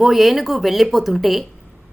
ఓ ఏనుగు వెళ్ళిపోతుంటే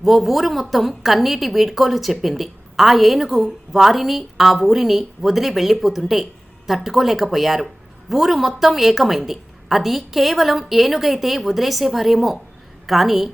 ఓ ఊరు మొత్తం కన్నీటి వీడ్కోలు చెప్పింది. ఆ ఏనుగు వారిని ఆ ఊరిని వదిలి వెళ్ళిపోతుంటే తట్టుకోలేకపోయారు. ఊరు మొత్తం ఏకమైంది. అది కేవలం ఏనుగైతే వదిలేసేవారేమో. కానీ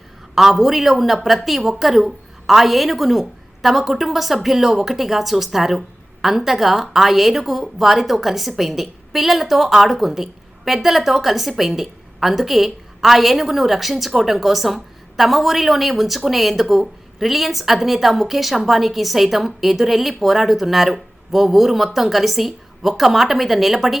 ఆ ఊరిలో ఉన్న ప్రతి ఒక్కరూ ఆ ఏనుగును తమ కుటుంబ సభ్యుల్లో ఒకటిగా చూస్తారు. అంతగా ఆ ఏనుగు వారితో కలిసిపోయింది. పిల్లలతో ఆడుకుంది. పెద్దలతో కలిసిపోయింది. అందుకే ఆ ఏనుగును రక్షించుకోవటం కోసం తమ ఊరిలోనే ఉంచుకునేందుకు రిలయన్స్ అధినేత ముఖేష్ అంబానీకి సైతం ఎదురెళ్ళి పోరాడుతున్నారు. ఓ ఊరు మొత్తం కలిసి ఒక్క మాట మీద నిలబడి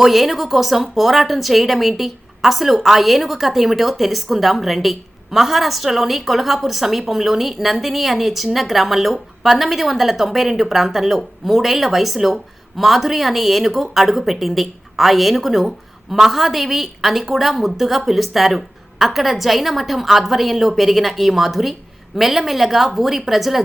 ఓ ఏనుగు కోసం పోరాటం చేయడమేంటి? అసలు ఆ ఏనుగు కథ ఏమిటో తెలుసుకుందాం రండి. మహారాష్ట్రలోని కొల్హాపూర్ సమీపంలోని నందిని అనే చిన్న గ్రామంలో పంతొమ్మిది వందల తొంభై రెండు ప్రాంతంలో మూడేళ్ళ వయసులో మాధురి అనే ఏనుగు అడుగుపెట్టింది. ఆ ఏనుగును మహాదేవి అని కూడా ముద్దుగా పిలుస్తారు. అక్కడ జైన మఠం ఆధ్వర్యంలో పెరిగిన ఈ మాధురి మెల్లమెల్లగా ఊరి ప్రజల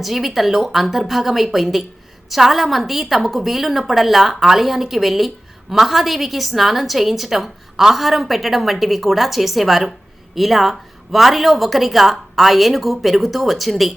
జీవితంలో అంతర్భాగమైపోయింది. చాలామంది తమకు వీలున్నప్పుడల్లా ఆలయానికి వెళ్ళి మహాదేవికి స్నానం చేయించటం ఆహారం పెట్టడం వంటివి కూడా చేసేవారు. ఇలా వారిలో ఒకరిగా ఆ ఏనుగు పెరుగుతూ వచ్చింది.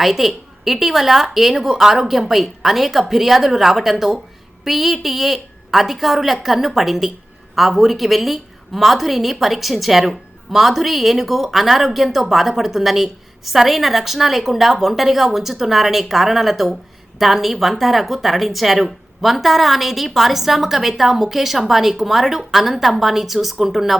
అయితే ఇటీవల ఏనుగు ఆరోగ్యంపై అనేక ఫిర్యాదులు రావటంతో పీఈటీఏ అధికారుల కన్ను పడింది. ఆ ఊరికి వెళ్ళి మాధురిని పరీక్షించారు. మాధురి ఏనుగు అనారోగ్యంతో బాధపడుతుందని సరైన రక్షణ లేకుండా ఒంటరిగా ఉంచుతున్నారనే కారణాలతో దాన్ని వంతారాకు తరలించారు. వంతారా అనేది పారిశ్రామికవేత్త ముఖేష్ అంబానీ కుమారుడు అనంత్ అంబానీ చూసుకుంటున్న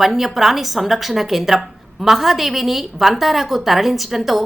వన్యప్రాణి సంరక్షణ కేంద్రం. మహాదేవిని వంతారాకు తరలించడంతో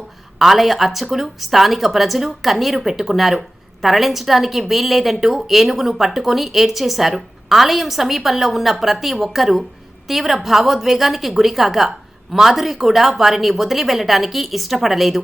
ఆలయ అర్చకులు స్థానిక ప్రజలు కన్నీరు పెట్టుకున్నారు. తరలించడానికి వీల్లేదంటూ ఏనుగును పట్టుకొని ఏడ్చేశారు. ఆలయం సమీపంలో ఉన్న ప్రతి ఒక్కరూ తీవ్ర భావోద్వేగానికి గురికాగా మాధురి కూడా వారిని వదిలి వెళ్ళటానికి ఇష్టపడలేదు.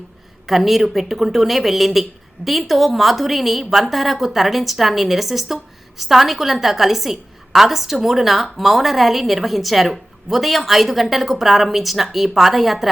కన్నీరు పెట్టుకుంటూనే వెళ్ళింది. దీంతో మాధురిని వంతారాకు తరలించడాన్ని నిరసిస్తూ స్థానికులంతా కలిసి ఆగస్టు మూడున మౌన ర్యాలీ నిర్వహించారు. ఉదయం ఐదు గంటలకు ప్రారంభించిన ఈ పాదయాత్ర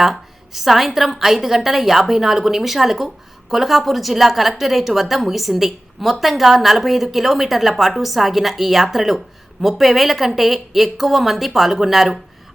సాయంత్రం ఐదు గంటల యాభై నాలుగు నిమిషాలకు కొల్హాపూర్ జిల్లా కలెక్టరేట్ వద్ద ముగిసింది. మొత్తంగా నలభై ఐదు కిలోమీటర్ల పాటు సాగిన ఈ యాత్రలో ముప్పై వేల కంటే ఎక్కువ మంది పాల్గొన్నారు.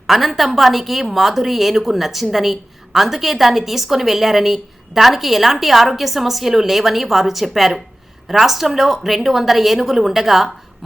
అనంత్ అంబానీకి మాధురి ఏనుగు నచ్చిందని అందుకే దాన్ని తీసుకొని వెళ్ళారని దానికి ఎలాంటి ఆరోగ్య సమస్యలు లేవని వారు చెప్పారు. రాష్ట్రంలో రెండు వందల ఏనుగులు ఉండగా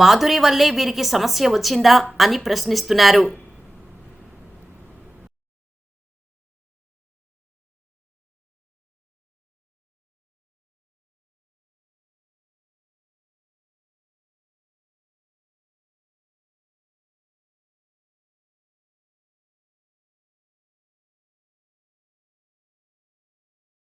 మాధురి వల్లే వీరికి సమస్య వచ్చిందా అని ప్రశ్నిస్తున్నారు.